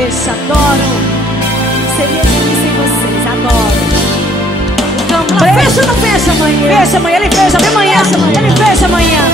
fecha, adoro. Seria difícil sem vocês, adoro. Lá, fecha ou não fecha amanhã? Fecha amanhã, ele fecha amanhã. Fecha amanhã. Ele fecha amanhã.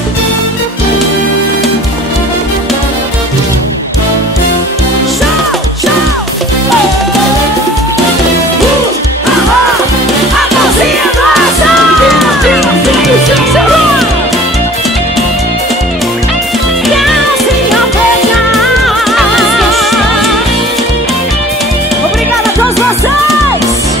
Vocês.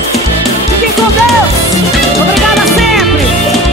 Fiquem com Deus. Obrigada sempre.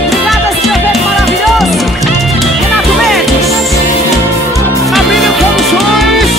Obrigada a esse prefeito maravilhoso. Renato Mendes. Família Produções.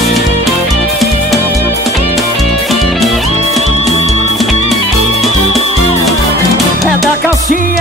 É da calcinha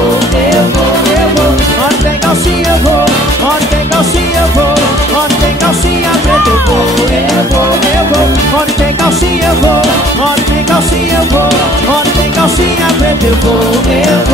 vou, eu vou, eu vou. Onde tem calcinha eu vou, onde tem calcinha eu vou, onde tem calcinha preta eu vou, eu vou, eu vou. Onde tem calcinha eu vou, onde tem calcinha eu vou, onde tem calcinha preta eu vou, eu